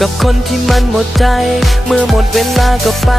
กับคนที่มันหมดใจ เมื่อหมดเวลาก็ไป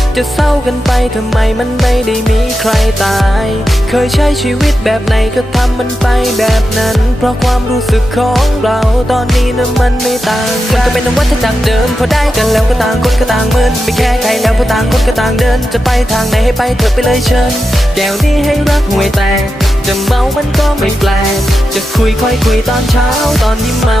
จะเศร้ากันไปทำไมมันไม่ได้มีใครตาย เคยใช้ชีวิตแบบไหนก็ทำมันไปแบบนั้น เพราะความรู้สึกของเราตอนนี้นะมันไม่ต่างกันมันก็เป็นวัฏจักรเดิมพอได้กันแล้วก็ต่างคนก็ต่างเมือนไม่แค่ใครแล้วเพราะต่างคนก็ต่างเดิน จะไปทางไหนให้ไปเถอะไปเลยเชิญ แก้วนี้ให้รักห่วยแตก จะเมามันก็ไม่แปลก จะคุยค่อยคุยตอนเช้าตอนที่เมา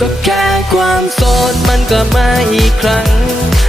ก็แค่ความโสดมันก็มาอีกครั้ง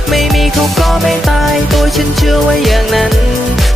ไม่มีเขาก็ไม่ตายตัวฉันเชื่อว่าอย่างนั้น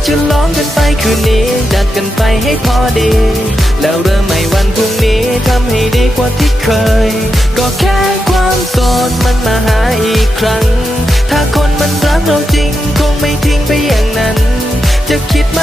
จะร้องกันไปคืนนี้จัดกันไปให้พอดี แล้วเริ่มใหม่วันพรุ่งนี้ทำให้ดีกว่าที่เคย ก็แค่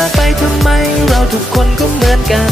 ากไปทำไม เราทุกคนก็เหมือนกัน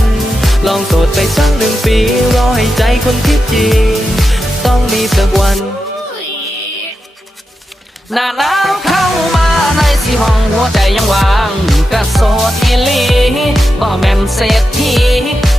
ลองโสดไปสักหนึ่งปี รอให้ใจคนที่จริงต้องมีสักวัน หน้าหนาวเข้ามาในสี่ห้องหัวใจยังว่างกระโสดอีลีบ่แม่นเศรษฐี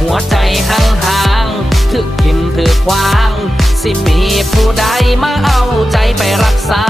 หัวใจห่างๆถึกกินถึกวาง สิมีผู้ใดมาเอาใจไปรักษา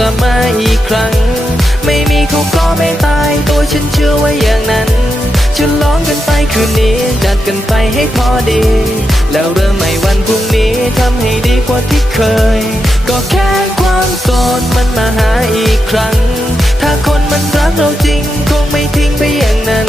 ดมันก็มาอีกครั้ง ไม่มีเขาก็ไม่ตาย ตัวฉันเชื่อว่าอย่างนั้นจะร้องกันไปคืนนี้ จัดกันไปให้พอดี แล้วเริ่มใหม่วันพรุ่งนี้ทำให้ดีกว่าที่เคย ก็แค่ความโสดมันมาหาอีกครั้ง ถ้าคนมันรักเราจริง คงไม่ทิ้งไปอย่างนั้น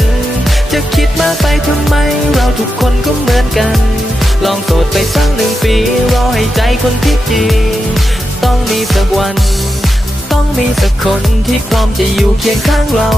จะคิดมากไปทำไม เราทุกคนก็เหมือนกัน ลองโสดไปสักหนึ่งปี รอให้ใจคนที่จริงต้องมีสักวัน มีสักคนที่พร้อมจะอยู่เคียงข้างเรา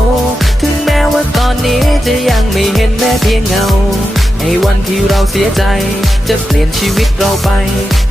ถึงแม้ว่าตอนนี้จะยังไม่เห็นแม้เพียงเงา ในวันที่เราเสียใจ จะเปลี่ยนชีวิตเราไป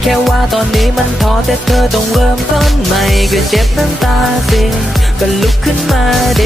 แค่ว่าตอนนี้มันท้อแต่เธอต้องเริ่มต้นใหม่ก็เจ็บน้ำตาเสียก็ลุกขึ้นมาเด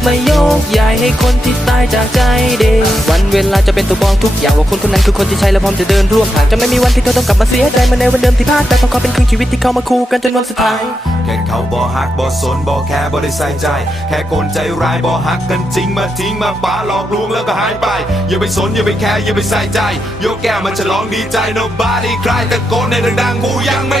มาโยกย้ายให้คนที่ตายจากใจเดวันเวลาจะเป็นตัวบอกทุกอย่างว่าคนคนนั้นคือคนที่ใช่และพร้อมจะเดินร่วมทางจะไม่มีวันที่เธอต้องกลับมาเสียใจเหมาในวันเดิมที่พลาดไปเพราะเขาเป็นครึ่งชีวิตที่เข้ามาคู่กันจนวันสุดท้ายแค่เขาบ่ฮักบ่สนบ่แค่บ่ได้ใส่ใจ แค่คนใจร้ายบ่ฮักกันจริงมาทิ้งมาป้าหลอกลวงแล้วก็หายไป อย่าไปสนอย่าไปแคร์อย่าไปใส่ใจยกแก้วมาฉลองดีใจ nobody ใครตะโกนในดังๆกูยังไม่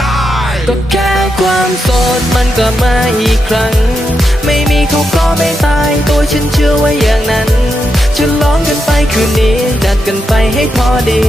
ตายก็แค่ความโสดมันก็มาอีกครั้งไม่มี เขาก็ไม่ตายตัวฉันเชื่อว่าอย่างนั้น จะร้องกันไปคืนนี้จัดกันไปให้พอดี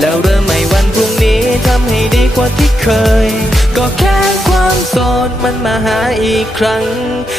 แล้วเริ่มใหม่วันพรุ่งนี้ทำให้ดีกว่าที่เคย ก็แค่ความโสดมันมาหาอีกครั้ง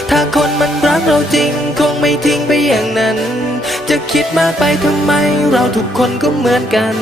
ถ้าคนมันรักเราจริงคงไม่ทิ้งไปอย่างนั้น จะคิดมากไปทำไมเราทุกคนก็เหมือนกัน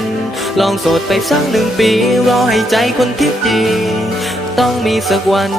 ลองโสดไปสักหนึ่งปีรอให้ใจคนที่จริงต้องมีสักวัน